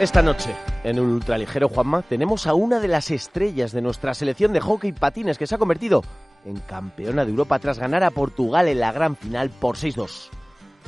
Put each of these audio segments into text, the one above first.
Esta noche, en el ultraligero Juanma, tenemos a una de las estrellas de nuestra selección de hockey patines que se ha convertido en campeona de Europa tras ganar a Portugal en la gran final por 6-2.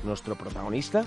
Nuestro protagonista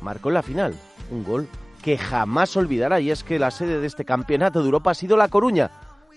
marcó en la final un gol que jamás olvidará y es que la sede de este campeonato de Europa ha sido La Coruña,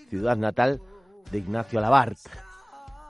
ciudad natal de Ignacio Alabart.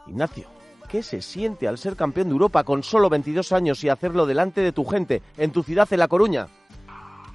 Ignacio, ¿qué se siente al ser campeón de Europa con solo 22 años y hacerlo delante de tu gente en tu ciudad en La Coruña?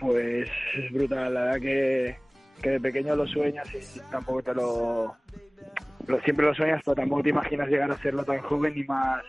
Pues es brutal, la verdad que, que de pequeño lo sueñas y tampoco te lo, Siempre lo sueñas, pero tampoco te imaginas llegar a serlo tan joven y más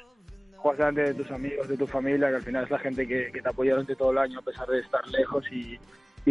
jugar delante de tus amigos, de tu familia, que al final es la gente que, te apoya durante todo el año a pesar de estar lejos y,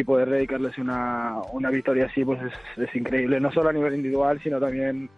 poder dedicarles una, una victoria así, pues es, es, increíble, no solo a nivel individual, sino también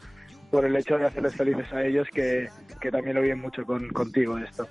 por el hecho de hacerles felices a ellos, que, que también lo viven mucho con, contigo esto.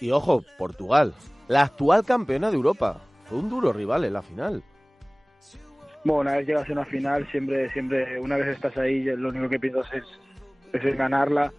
Y ojo, Portugal, la actual campeona de Europa. Fue un duro rival en la final. Bueno, una vez llegas a una final, siempre, siempre, una vez estás ahí, lo único que piensas es, es ganarla.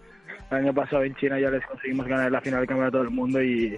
El año pasado en China ya les conseguimos ganar la final del Campeonato del Mundo y,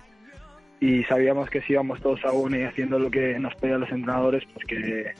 y sabíamos que si íbamos todos a uno y haciendo lo que nos pedían los entrenadores, pues que,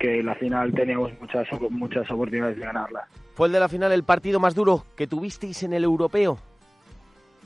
que la final teníamos muchas, muchas oportunidades de ganarla. ¿Fue el de la final el partido más duro que tuvisteis en el europeo?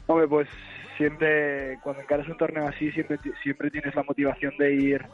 Hombre, pues siempre, cuando encaras un torneo así, siempre, siempre tienes la motivación de ir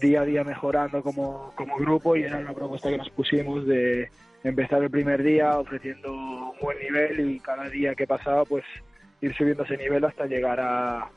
día a día mejorando como, como grupo y era una propuesta que nos pusimos de empezar el primer día ofreciendo un buen nivel y cada día que pasaba pues ir subiendo ese nivel hasta llegar a,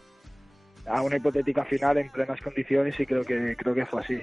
a una hipotética final en plenas condiciones y creo que, creo que fue así.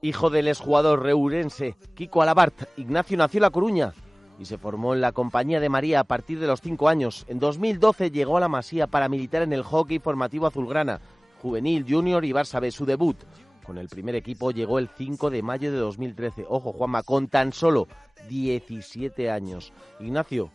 Hijo del exjugador reurense Kiko Alabart, Ignacio nació en La Coruña y se formó en la compañía de María a partir de los cinco años. En 2012 llegó a la Masía para militar en el hockey formativo azulgrana, juvenil, junior y Barça B. Su debut con el primer equipo llegó el 5 de mayo de 2013. Ojo, Juanma, con tan solo 17 años. Ignacio,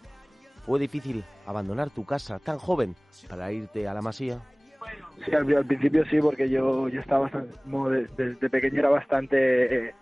¿fue difícil abandonar tu casa tan joven para irte a la Masía? Sí, al, principio sí, porque yo, estaba bastante, desde de pequeño era bastante... Eh,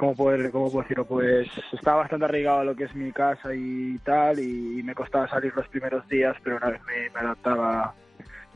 ¿cómo poder, cómo puedo decirlo? Pues estaba bastante arraigado a lo que es mi casa y tal, y me costaba salir los primeros días, pero una vez me, me adaptaba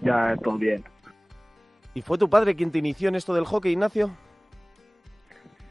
ya todo bien. ¿Y fue tu padre quien te inició en esto del hockey, Ignacio?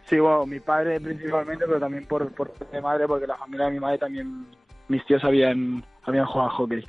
Sí, bueno, mi padre principalmente, pero también por, por de madre, porque la familia de mi madre también, mis tíos habían, habían jugado a hockey.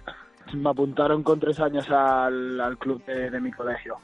Me apuntaron con tres años al, al club de, de mi colegio.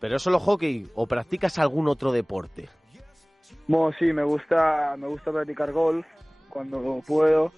¿Pero es solo hockey o practicas algún otro deporte? Bueno, sí, me gusta, me gusta practicar golf cuando puedo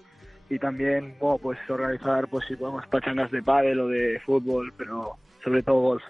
y también, bueno, pues organizar, pues si podemos, pachangas de pádel o de fútbol, pero sobre todo golf.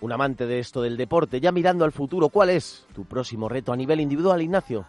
Un amante de esto del deporte, ya mirando al futuro, ¿cuál es tu próximo reto a nivel individual, Ignacio?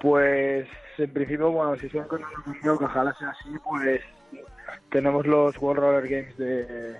Pues en principio, bueno, si son con conmigo, que ojalá sea así, pues tenemos los World Roller Games de,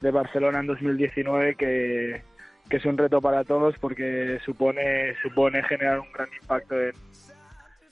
de Barcelona en 2019 que que es un reto para todos porque supone supone generar un gran impacto en,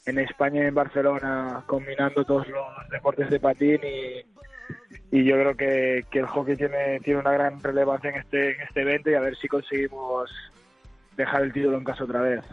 en España y en Barcelona combinando todos los deportes de patín y, y yo creo que, que, el hockey tiene tiene una gran relevancia en este en este evento y a ver si conseguimos dejar el título en casa otra vez.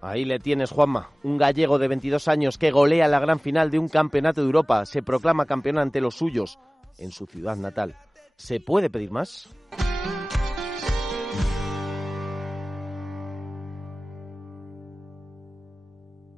Ahí le tienes, Juanma, un gallego de 22 años que golea la gran final de un campeonato de Europa, se proclama campeón ante los suyos en su ciudad natal. ¿Se puede pedir más?